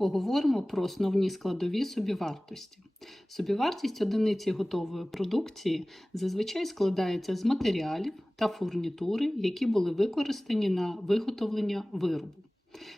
Поговоримо про основні складові собівартості. Собівартість одиниці готової продукції зазвичай складається з матеріалів та фурнітури, які були використані на виготовлення виробу.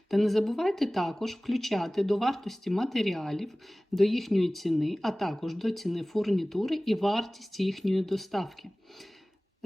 Та не забувайте також включати до вартості матеріалів, до їхньої ціни, а також до ціни фурнітури і вартість їхньої доставки.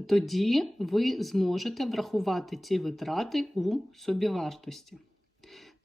Тоді ви зможете врахувати ці витрати у собівартості.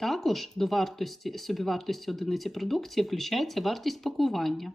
Також до вартості собівартості одиниці продукції включається вартість пакування,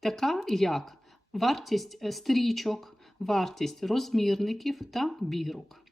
така як вартість е, стрічок, вартість розмірників та бірок.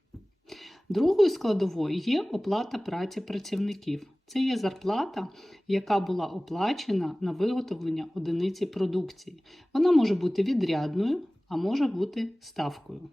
Другою складовою є оплата праці працівників. Це є зарплата, яка була оплачена на виготовлення одиниці продукції. Вона може бути відрядною, а може бути ставкою.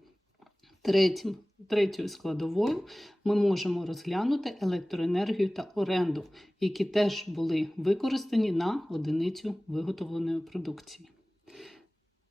Третім, третьою складовою ми можемо розглянути електроенергію та оренду, які теж були використані на одиницю виготовленої продукції.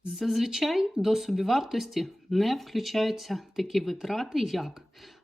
Зазвичай до собівартості не включаються такі витрати, як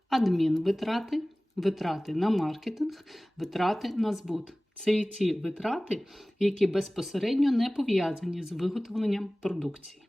адмінвитрати, витрати на маркетинг, витрати на збут. Це і ті витрати, які безпосередньо не пов'язані з виготовленням продукції.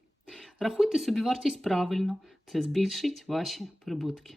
Рахуйте собі вартість правильно, це збільшить ваші прибутки.